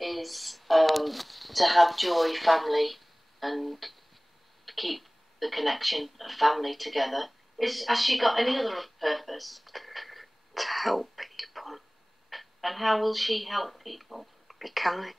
is um, to have joy, family, and keep the connection of family together. Is has she got any other purpose? To help people. And how will she help people? Be kind.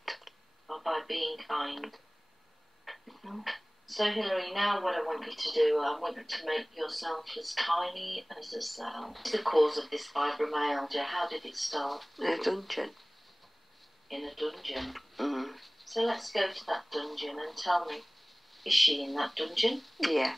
Or by being kind. Mm-hmm. So Hilary, now what I want you to do, I want you to make yourself as tiny as a cell. What's the cause of this fibromyalgia? How did it start? In a dungeon. In a dungeon. Mm. So let's go to that dungeon and tell me, is she in that dungeon? Yeah.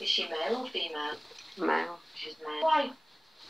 Is she male or female? Male. She's male. Why?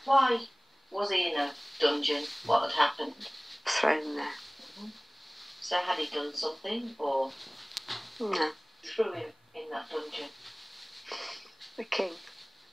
Why was he in a dungeon? What had happened? Thrown there. Hmm. So had he done something or No. threw him in that dungeon? The king.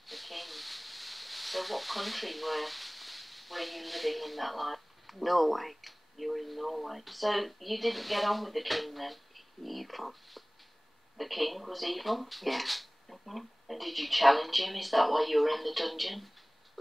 The king. So what country were were you living in that life? Norway. You were in Norway. So you didn't get on with the king then? Evil. The king was evil? Yeah. hmm And did you challenge him? Is that why you were in the dungeon?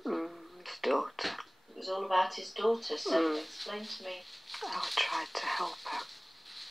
Mm. His daughter. It was all about his daughter, so Mm. explain to me. I tried to help her.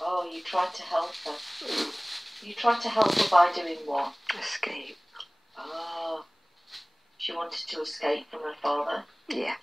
Oh, you tried to help her. You tried to help her by doing what? Escape. Oh, she wanted to escape from her father, Yeah.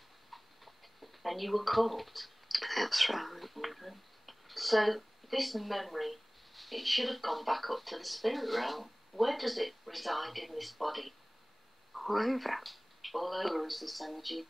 and you were caught. So this memory, it should have gone back up to the spirit realm. Where does it reside in this body? All over. All over is this energy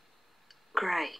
Grey.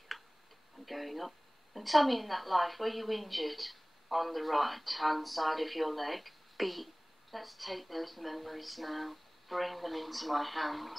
and going up. And tell me in that life, were you injured on the right hand side of your leg? Beat. Let's take those memories now, bring them into my hand.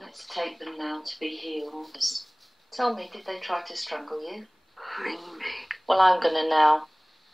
Let's take them now to be healed. Tell me, did they try to strangle you? Hang me. Well, I'm going to now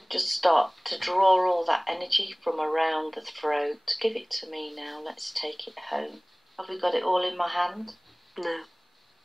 just start to draw all that energy from around the throat. Give it to me now. Let's take it home. Have we got it all in my hand? No.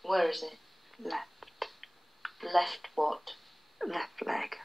Where is it? Left. Left what? Left leg.